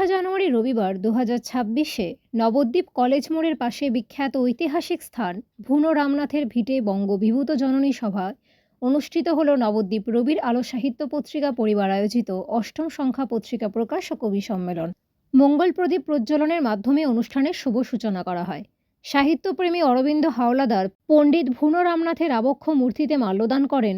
চৌঠা জানুয়ারি রবিবার দু ছাব্বিশে নবদ্বীপ কলেজ মোড়ের পাশে বিখ্যাত ঐতিহাসিক স্থান ভুনো রামনাথের ভিটে বঙ্গবিভূত জননী সভায় অনুষ্ঠিত হল নবদ্বীপ রবির আলো সাহিত্য পত্রিকা পরিবার আয়োজিত অষ্টম সংখ্যা পত্রিকা প্রকাশ ও কবি সম্মেলন। মঙ্গল প্রদীপ প্রজ্বলনের মাধ্যমে অনুষ্ঠানের শুভ সূচনা করা হয়। সাহিত্যপ্রেমী অরবিন্দ হাওলাদার পণ্ডিত ভুনো রামনাথের আবক্ষ মূর্তিতে মাল্যদান করেন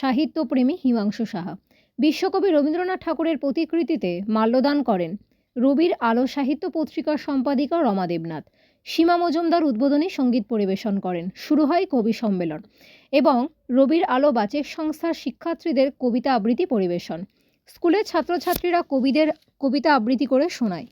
সাহিত্যপ্রেমী হিমাংশু সাহা। বিশ্বকবি রবীন্দ্রনাথ ঠাকুরের প্রতিকৃতিতে মাল্যদান করেন। রবির আলো সাহিত্য পত্রিকার সম্পাদিকা রমা দেবনাথ। সীমা মজুমদার উদ্বোধনী সংগীত পরিবেশন করেন। শুরু হয় কবি সম্মেলন এবং রবির আলো বাচক সংস্থার শিক্ষার্থীদের কবিতা আবৃত্তি পরিবেশন। স্কুলের ছাত্রছাত্রীরা কবিদের কবিতা আবৃত্তি করে শোনায়।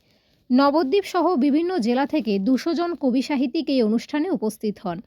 নবদ্বীপ সহ বিভিন্ন জেলা থেকে দুশো জন কবি সাহিত্যিক এই অনুষ্ঠানে উপস্থিত হন।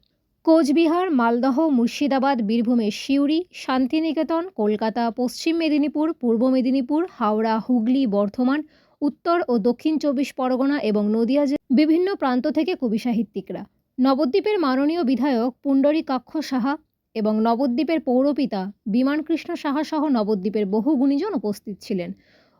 কোচবিহার, মালদহ, মুর্শিদাবাদ বীরভূমের সিউড়ি, শান্তিনিকেতন, কলকাতা, পশ্চিম মেদিনীপুর, পূর্ব মেদিনীপুর, হাওড়া, হুগলি, বর্ধমান উত্তর ও দক্ষিণ চব্বিশ পরগনা এবং নদিয়া বিভিন্ন প্রান্ত থেকে কবি সাহিত্যিকরা। নবদ্বীপের মাননীয় বিধায়ক পুণ্ডরী পুণ্ডরীকাক্ষ সাহা এবং নবদ্বীপের পৌরপিতা বিমান কৃষ্ণ সাহা সহ নবদ্বীপের বহু গুণীজন উপস্থিত ছিলেন।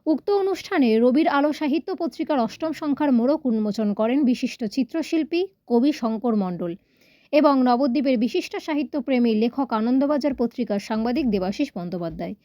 উক্ত অনুষ্ঠানে রবির আলো সাহিত্য পত্রিকার অষ্টম সংখ্যার মোড়ক উন্মোচন করেন বিশিষ্ট চিত্রশিল্পী কবি শঙ্কর মণ্ডল এবং নবদ্বীপের বিশিষ্ট সাহিত্যপ্রেমী লেখক আনন্দবাজার পত্রিকার সাংবাদিক দেবাশিস বন্দ্যোপাধ্যায়।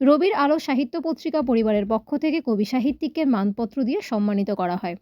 রবির আলো সাহিত্য পত্রিকা পরিবারের পক্ষ থেকে কবি সাহিত্যিককে মানপত্র দিয়ে সম্মানিত করা হয়।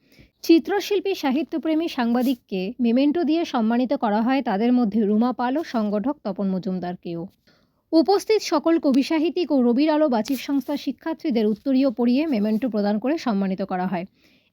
চিত্রশিল্পী, সাহিত্যপ্রেমী সাংবাদিককে মেমেন্টো দিয়ে সম্মানিত করা হয় তাদের মধ্যে রুমা পাল ও সংগঠক তপন মজুমদারকেও। উপস্থিত সকল কবি সাহিত্যিক ও রবির আলো বাচিক সংস্থার শিক্ষার্থীদের উত্তরীয় পড়িয়ে মেমেন্টো প্রদান করে সম্মানিত করা হয়।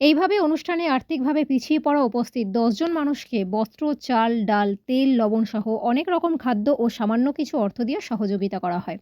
এইভাবে অনুষ্ঠানে আর্থিকভাবে পিছিয়ে পড়া উপস্থিত দশজন মানুষকে বস্ত্র, চাল, ডাল, তেল লবণ সহ অনেক রকম খাদ্য ও সামান্য কিছু অর্থ দিয়ে সহযোগিতা করা হয়।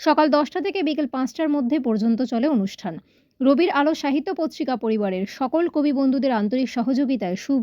সকাল দশটা থেকে বিকেল পাঁচটার মধ্যে পর্যন্ত চলে অনুষ্ঠান। রবির আলো সাহিত্য পত্রিকা পরিবারের সকল কবি বন্ধুদের আন্তরিক সহযোগিতায় সু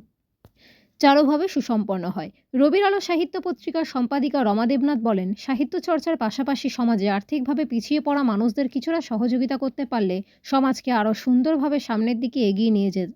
চারুভাবে সুসম্পন্ন হয়। রবির আলো সাহিত্য পত্রিকার সম্পাদিকা রমা দেবনাথ বলেন, সাহিত্য চর্চার পাশাপাশি সমাজে আর্থিকভাবে পিছিয়ে পড়া মানুষদের কিছুটা সহযোগিতা করতে পারলে সমাজকে আরও সুন্দরভাবে সামনের দিকে এগিয়ে নিয়ে যেতে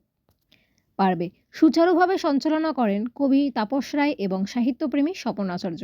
পারবে। সুচারুভাবে সঞ্চালনা করেন কবি তাপস রায় এবং সাহিত্যপ্রেমী স্বপন আচার্য।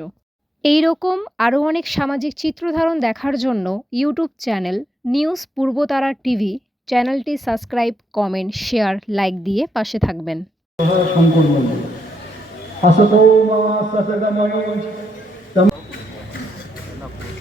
এই রকম আরও অনেক সামাজিক চিত্রধারণ দেখার জন্য YouTube channel news Purbatara TV চ্যানেলটি সাবস্ক্রাইব, কমেন্ট, শেয়ার, লাইক দিয়ে পাশে থাকবেন।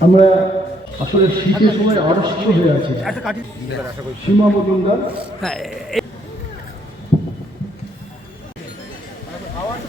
আমরা আসলে শীতের সময় আড়ষ্ট হয়ে আছি সীমা মজুমদার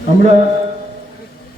আমরা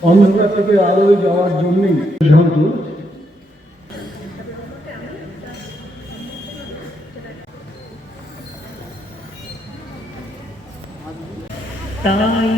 অন্ধকার থেকে আলোয় যাওয়ার জন্যই যেহেতু তাই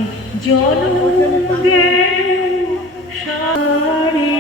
সারে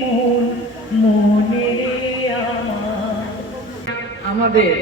মন মনে আমাদের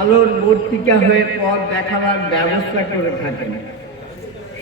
আলোর মূর্তিকা হয়ে পথ দেখাবার ব্যবস্থা করে থাকেন।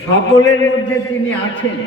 সকলের মধ্যে তিনি আছেন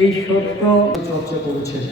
এই সত্য চর্চা করেছেন।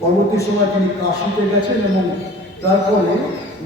পরবর্তী সময় তিনি কাশিতে গেছেন এবং তারপরে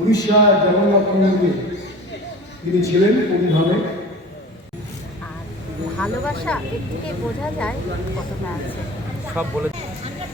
উড়িষ্যা জগন্নাথ মন্দিরে তিনি ছিলেন কবিভাবে আর ভালোবাসা এর থেকে বোঝা যায় কতটা আছে।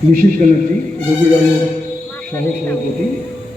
নিশিস ব্যানার্জি রবি সহ সভাপতি।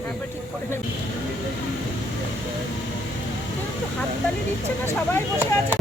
তারপর ঠিক করে হাততালি দিচ্ছে না সবাই বসে আছে।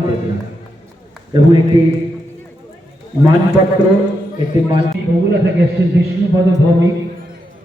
এবং একটি মানপত্র একটি মানটি বগুড়া থেকে এসছেন বিষ্ণুপদ ভৌমিক।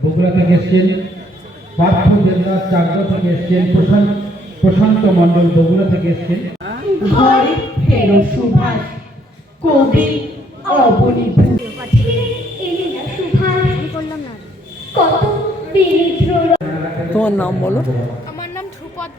বগুড়া থেকে এসছেন পার্থ দেবনাথ চাকদা থেকে এসছেন প্রশান্ত প্রশান্ত মণ্ডল। বগুড়া থেকে এসছেন ঘরে ফেরো সুভাষ। কবি অবনীভূত তোমার নাম বলো। আমার নাম ধ্রুপদ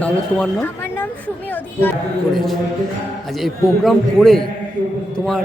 তাহলে তোমার নাম? আমার নাম সুমি অধিকার। করেছ। আচ্ছা এই প্রোগ্রাম করে তোমার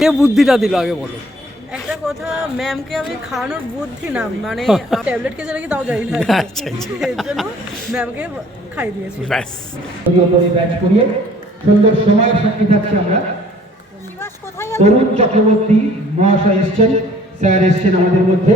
কে বুদ্ধিটা দিল আগে বলো। একটা কথা ম্যামকে আমি খাওয়ানোর বুদ্ধি না মানে ট্যাবলেট খেয়েছে নাকি তাও জানি না। আচ্ছা, এর জন্য ম্যামকে খাই দিয়েছি। ব্যাস। ব্যাচ করিয়ে সুন্দর সময়ের সাক্ষী থাকছি আমরা। শিবাস কোথায় তরুণ চক্রবর্তী মহাশয় এসছেন স্যার এসছেন আমাদের মধ্যে।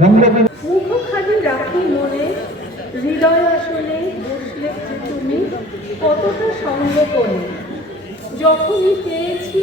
রমলবী মুখখানি রাখি মনে হৃদয় আসলে বসলে তুমি? কতটা সঙ্গ করে? যখনই পেয়েছি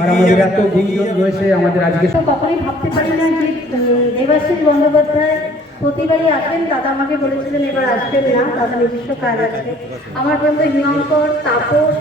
আর আমাদের এত গুঞ্জন রয়েছে আমাদের আজকে কখনোই ভাবতে পারি না যে দেবাশিস বন্দ্যোপাধ্যায় প্রতিবারই আসেন। দাদা আমাকে বলেছিলেন এবার আসবেন না দাদা নিজস্ব কাজ আছে। আমার বন্ধু হিমঙ্কর তাপস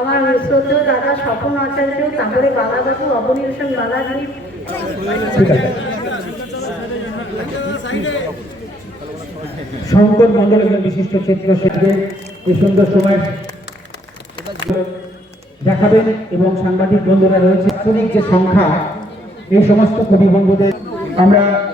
আমার শ্রদ্ধেয় দাদা স্বপন আচার্য তারপরে বালাবাবু শঙ্কর মন্ডল একজন বিশিষ্ট চিত্রশিল্পী। এই সুন্দর সময় দেখাবেন এবং সাংবাদিক বন্ধুরা রয়েছে। আধুনিক যে সংখ্যা এই সমস্ত কবি বন্ধুদের আমরা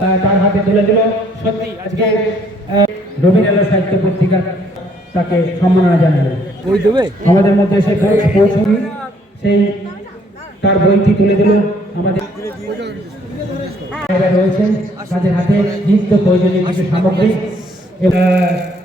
তার হাতে তুলে দিল। সত্যি আজকে আহ, রবীন্দ্র সাহিত্য পত্রিকা তাকে সম্মাননা জানালো। আমাদের মধ্যে এসে পৌঁছ- পৌঁছুনি সেই তার বইটি তুলে দিল। আমাদের যারা রয়েছেন তাদের হাতে নিত্য প্রয়োজনীয় কিছু সামগ্রী।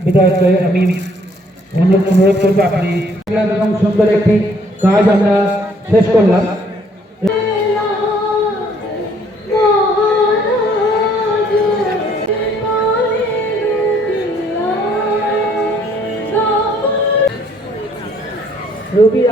বিধায়ক আমি অনুরোধ অনুরোধ করব আপনি এবং সুন্দর একটি কাজ আমরা শেষ করলাম।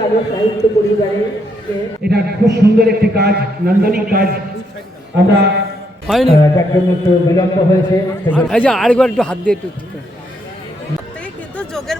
আলো সাহিত্য এটা খুব সুন্দর একটি কাজ নান্দনিক কাজ। আমরা যার জন্য একটু বিলম্ব হয়েছে। যে আরেকবার একটু হাত দিয়ে একটু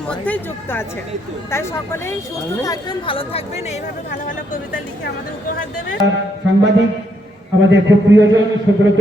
মধ্যেই যুক্ত আছে তাই সকলেই সুস্থ থাকবেন ভালো থাকবেন এইভাবে ভালো ভালো কবিতা লিখে আমাদের উপহার দেবেন। সাংবাদিক আমাদের খুব প্রিয়জন সুব্রত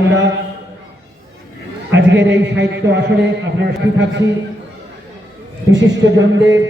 আমরা আজকের এই সাহিত্য আসরে আপনারা শুরু থাকছি। বিশিষ্ট জনদের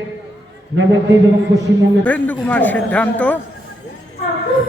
নবদ্বীপ এবং পশ্চিমবঙ্গের বীরেন্দ্র কুমার সিদ্ধান্ত।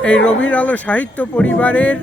এই রবির আলো সাহিত্য পরিবারের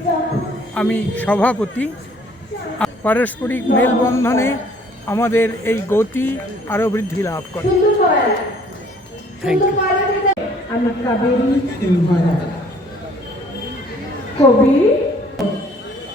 আমি সভাপতি। পারস্পরিক মেলবন্ধনে আমাদের এই গতি আরও বৃদ্ধি লাভ করে। থ্যাংক ইউ কবি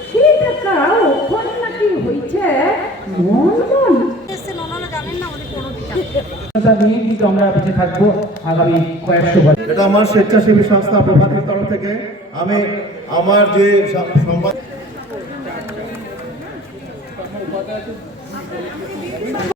সেটা ওখানে নাকি মন মন জানেন না আমরা বেঁচে থাকব আগামী কয়েকশো বছর এটা আমার স্বেচ্ছাসেবী সংস্থা প্রভাতের তরফ থেকে। আমি আমার যে সা- সংবাদ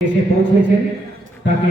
এসে পৌঁছেছেন তাকে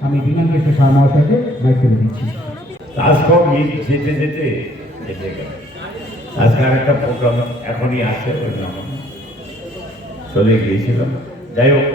আমি- বিমান কৃষ্ণ শাহ মহাশয়কে করে দিচ্ছি। ঈদ যেতে যেতে গেল। আজকে একটা প্রোগ্রাম এখনই আসছে চলে গিয়েছিলাম যাই হোক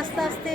আস্তে আস্তে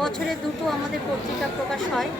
বছরে দুটো আমাদের পত্রিকা প্রকাশ হয়,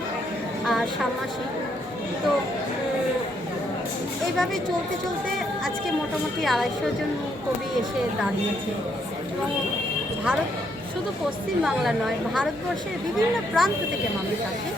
আর সামাসিক তো এইভাবে চলতে চলতে আজকে মোটামুটি আড়াইশো জন কবি এসে দাঁড়িয়েছে। এবং ভারত শুধু পশ্চিম বাংলা নয়, ভারতবর্ষের বিভিন্ন প্রান্ত থেকে মানুষ আসে।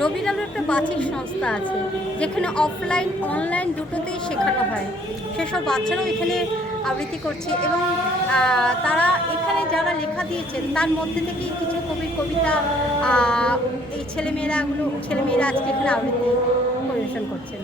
রবির আলোর একটা বাচিক সংস্থা আছে, যেখানে অফলাইন অনলাইন দুটোতেই শেখানো হয়। সেসব বাচ্চারাও এখানে আবৃত্তি করছে এবং তারা এখানে যারা লেখা দিয়েছেন, তার মধ্যে থেকেই কিছু কবির কবিতা এই ছেলেমেয়েরাগুলো ছেলেমেয়েরা আজকে এখানে আবৃত্তি পরিবেশন করছেন।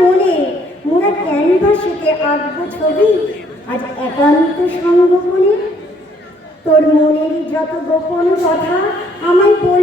মনে, মোরা ক্যানভাসেতে আঁকবো ছবি আজ একান্ত সঙ্গোপনে। তোর মনের যত গোপন কথা আমায় বল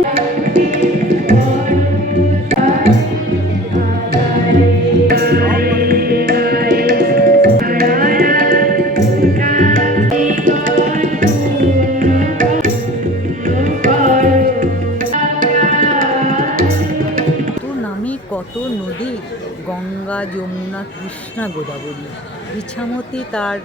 ইছামতি তার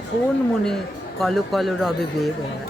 আপন মনে কল কল রবে বেয়ে বেড়ায়।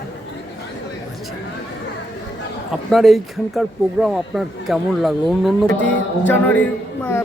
আপনার এইখানকার প্রোগ্রাম আপনার কেমন লাগল? অন্য অন্য এটি জানুয়ারির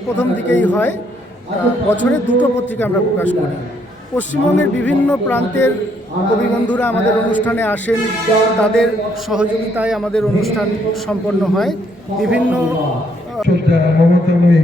প্রথম দিকেই হয়। বছরে দুটো পত্রিকা আমরা প্রকাশ করি। পশ্চিমবঙ্গের বিভিন্ন প্রান্তের কবি বন্ধুরা আমাদের অনুষ্ঠানে আসেন। তাদের সহযোগিতায় আমাদের অনুষ্ঠান সম্পন্ন হয়। বিভিন্ন মমতাময়ী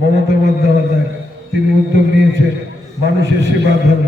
মমতা বন্দ্যোপাধ্যায় তিনি উদ্যোগ নিয়েছেন। মানুষের সেবা ধর্ম,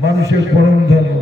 মানুষের পরম ধর্ম।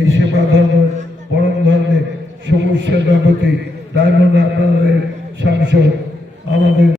এই সেবা ধর্ম, পরম ধর্মের সমস্যার ব্যাপতি ডায়মন্ড আপনাদের সাংসদ আমাদের